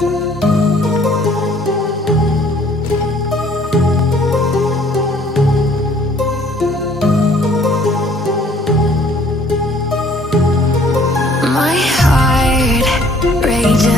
My heart rages